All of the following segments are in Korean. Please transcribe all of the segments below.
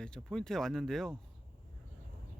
네, 저 포인트에 왔는데요.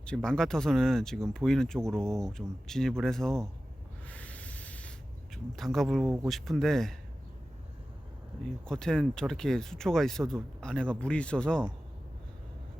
지금 맘 같아서는 지금 보이는 쪽으로 좀 진입을 해서 좀 담가보고 싶은데 이 겉엔 저렇게 수초가 있어도 안에가 물이 있어서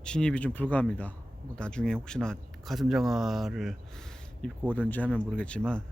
진입이 좀 불가합니다. 뭐 나중에 혹시나 가슴장화를 입고 오든지 하면 모르겠지만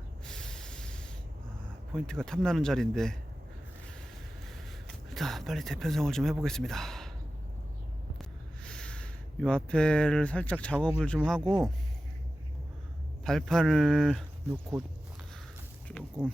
아, 포인트가 탐나는 자리인데 일단 빨리 대편성을 좀 해보겠습니다. 이 앞에를 살짝 작업을 좀 하고 발판을 놓고 조금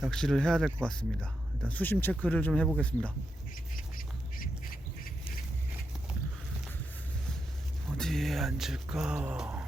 낚시를 해야 될 것 같습니다. 일단 수심 체크를 좀 해보겠습니다. 어디에 앉을까?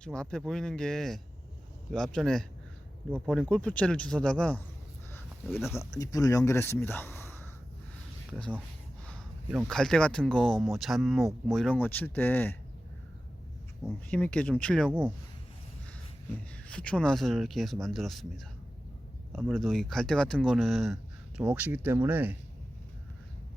지금 앞에 보이는 게이 앞전에 누가 버린 골프채를 주워다가 여기다가 니뿔을 연결했습니다. 그래서 이런 갈대 같은 거, 뭐 잔목, 뭐 이런 거 칠 때 힘있게 좀 치려고 이 수초낫을 이렇게 해서 만들었습니다. 아무래도 이 갈대 같은 거는 좀 억시기 때문에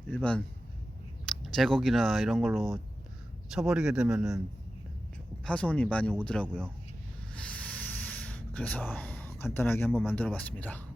일반 제거기나 이런 걸로 쳐버리게 되면은 파손이 많이 오더라고요. 그래서 간단하게 한번 만들어 봤습니다.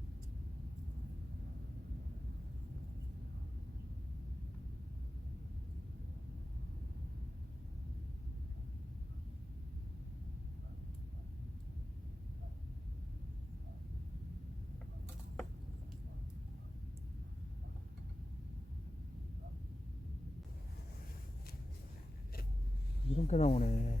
이런 게 나오네.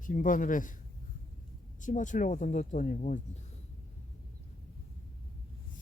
빈 바늘에 찌 맞추려고 던졌더니 뭐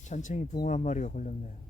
잔챙이 붕어 한 마리가 걸렸네.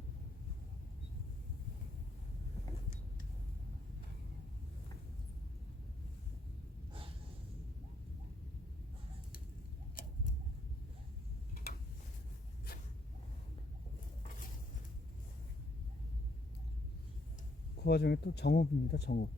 그 와중에 또 정읍입니다, 정읍.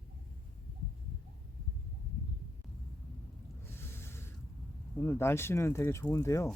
오늘 날씨는 되게 좋은데요.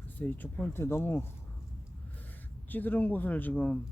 글쎄 이쪽 포인트 너무 찌드른 곳을 지금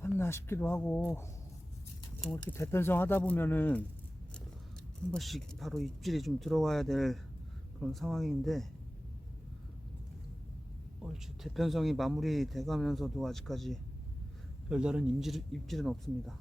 봤나 싶기도 하고 보통 이렇게 대편성 하다 보면은 한 번씩 바로 입질이 좀 들어와야 될 그런 상황인데 얼추 대편성이 마무리 돼가면서도 아직까지 별다른 입질, 입질은 없습니다.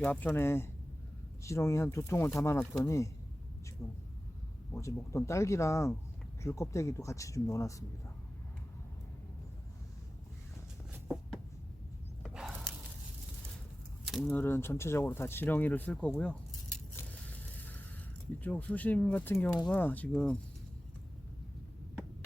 이 앞전에 지렁이 한 두 통을 담아놨더니 지금 어제 먹던 딸기랑 귤 껍데기도 같이 좀 넣어놨습니다. 오늘은 전체적으로 다 지렁이를 쓸 거고요. 이쪽 수심 같은 경우가 지금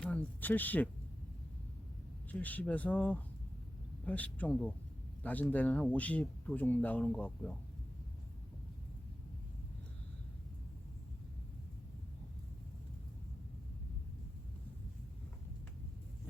한 70, 70에서 80 정도, 낮은 데는 한 50도 정도 나오는 것 같고요.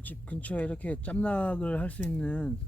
집 근처에 이렇게 짬낙을 할 수 있는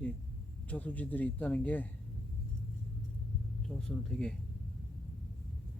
이렇게 저수지들이 있다는 게 저로서는 되게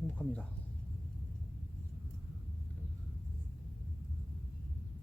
행복합니다.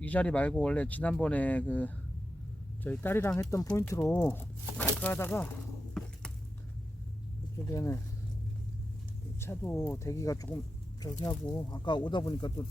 이 자리 말고 원래 지난번에 그 저희 딸이랑 했던 포인트로 갈까 하다가 그쪽에는 차도 대기가 조금 저기 하고 아까 오다 보니까 또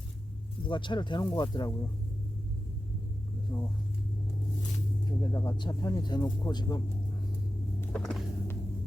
누가 차를 대놓은 것 같더라고요. 그래서 여기다가 차 편히 대놓고 지금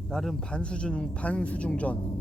나름 반수중 반수중전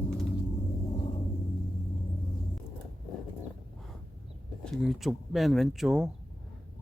지금 이쪽 맨 왼쪽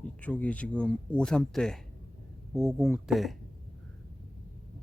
이쪽이 지금 53대 50대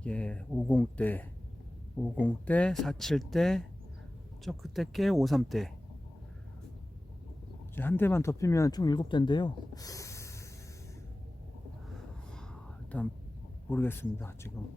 이게 50대 50대 47대 저 끝에 게 53대. 이제 한 대만 더 피면 총 7대인데요. 일단 모르겠습니다 지금.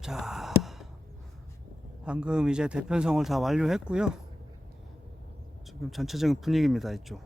자 방금 이제 대편성을 다 완료했고요 지금 전체적인 분위기입니다 이쪽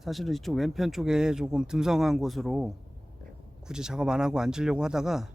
사실은 이쪽 왼편 쪽에 조금 듬성한 곳으로 굳이 작업 안 하고 앉으려고 하다가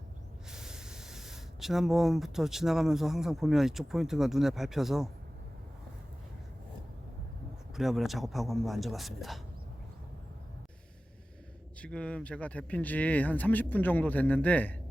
지난번부터 지나가면서 항상 보면 이쪽 포인트가 눈에 밟혀서 부랴부랴 작업하고 한번 앉아봤습니다. 지금 제가 데핀 지 한 30분 정도 됐는데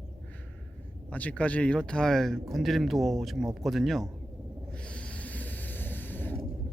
아직까지 이렇다 할 건드림도 지금 없거든요.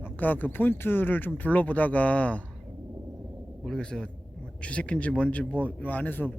아까 그 포인트를 좀 둘러보다가 모르겠어요. 뭐 쥐새끼인지 뭔지 뭐이 안에서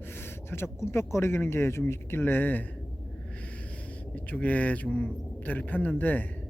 살짝 꿈쩍거리는 게 좀 있길래 이쪽에 좀 대를 폈는데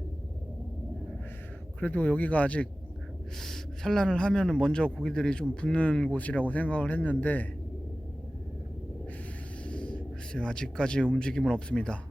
그래도 여기가 아직 산란을 하면은 먼저 고기들이 좀 붙는 곳이라고 생각을 했는데 글쎄요 아직까지 움직임은 없습니다.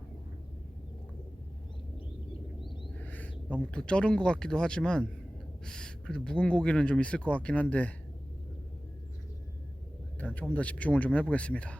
너무 또 쩔은 것 같기도 하지만 그래도 묵은 고기는 좀 있을 것 같긴 한데 일단 조금 더 집중을 좀 해보겠습니다.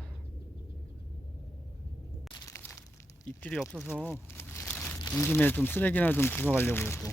입질이 없어서 온 김에 좀 쓰레기나 좀 주워가려고요 또.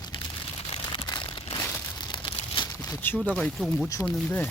치우다가 이쪽은 못 치웠는데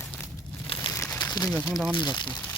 쓰레기가 상당합니다 또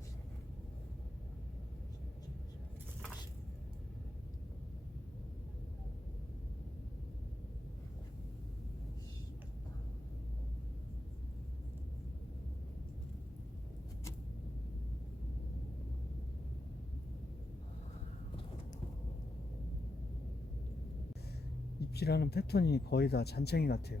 입질하는 패턴이 거의 다 잔챙이 같아요.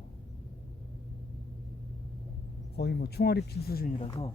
거의 뭐 총알 입질 수준이라서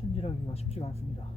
챔질하기가 쉽지가 않습니다.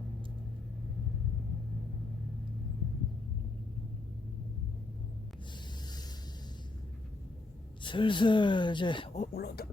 슬슬 이제 어, 올라온다.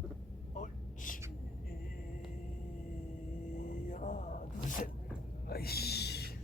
옳지. 하나, 둘, 셋. 아이씨.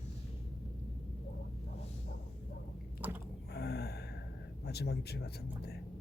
아, 마지막 입질 같았는데.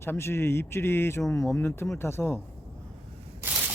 잠시 입질이 좀 없는 틈을 타서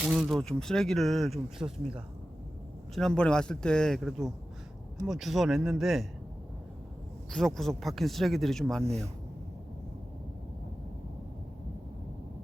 오늘도 좀 쓰레기를 좀 주웠습니다. 지난번에 왔을 때 그래도 한번 주워 냈는데 구석구석 박힌 쓰레기들이 좀 많네요.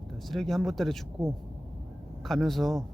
일단 쓰레기 한 보따리 줍고 가면서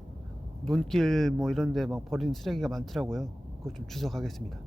논길 뭐 이런데 막 버린 쓰레기가 많더라고요. 그거 좀 주워 가겠습니다.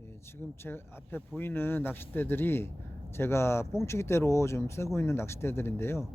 예, 지금 제 앞에 보이는 낚싯대들이 제가 뽕치기대로 좀 쓰고 있는 낚싯대들인데요.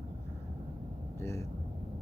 이제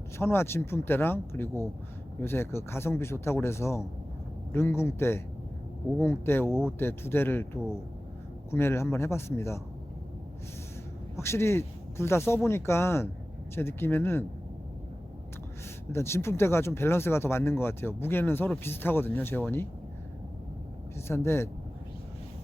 선화 진품대랑 그리고 요새 그 가성비 좋다고 그래서 릉궁대, 50대, 55대 두 대를 또 구매를 한번 해봤습니다. 확실히 둘 다 써보니까 제 느낌에는 일단 진품대가 좀 밸런스가 더 맞는 것 같아요. 무게는 서로 비슷하거든요, 재원이. 비슷한데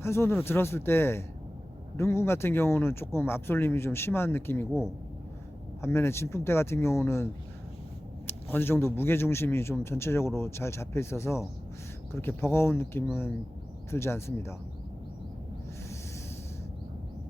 한 손으로 들었을 때 릉군 같은 경우는 조금 앞솔림이 좀 심한 느낌이고 반면에 진품대 같은 경우는 어느 정도 무게 중심이 좀 전체적으로 잘 잡혀 있어서 그렇게 버거운 느낌은 들지 않습니다.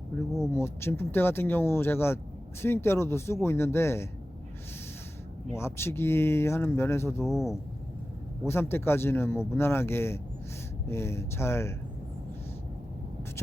그리고 뭐 진품대 같은 경우 제가 스윙대로도 쓰고 있는데 뭐 앞치기 하는 면에서도 53대까지는 뭐 무난하게 예, 잘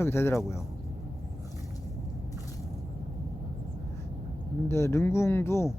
투척이 되더라고요. 근데 릉궁도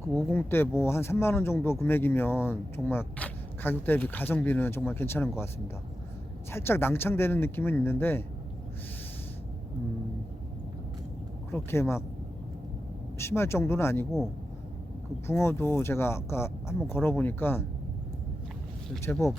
그 50대 뭐 한 3만 원 정도 금액이면 정말 가격 대비 가성비는 정말 괜찮은 것 같습니다. 살짝 낭창되는 느낌은 있는데 음, 그렇게 막 심할 정도는 아니고 그 붕어도 제가 아까 한번 걸어보니까 제법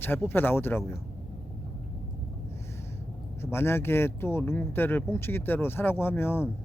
잘 뽑혀 나오더라고요. 그래서 만약에 또 릉궁대를 뽕치기대로 사라고 하면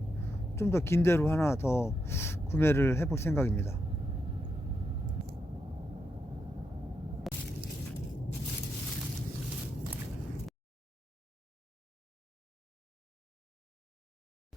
좀 더 긴 대로 하나 더 구매를 해볼 생각입니다.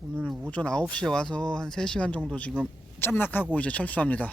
오늘 오전 9시에 와서 한 3시간 정도 지금 짬낙하고 이제 철수합니다.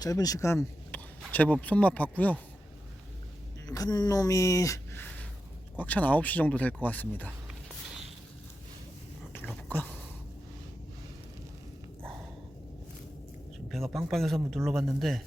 짧은 시간 제법 손맛 봤고요. 큰 놈이 꽉 찬 9시 정도 될 것 같습니다. 눌러볼까? 지금 배가 빵빵해서 한번 눌러봤는데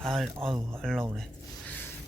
알, 아유, 알 나오네.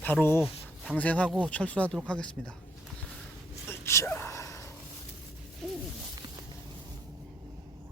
바로 방생하고 철수하도록 하겠습니다. 자.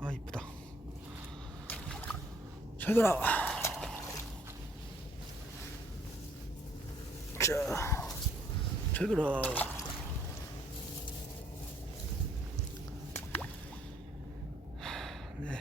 아, 이쁘다. 잘 가라. 자, 잘 가라. 네.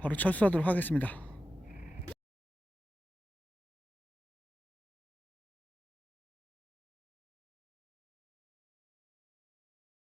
바로 철수하도록 하겠습니다.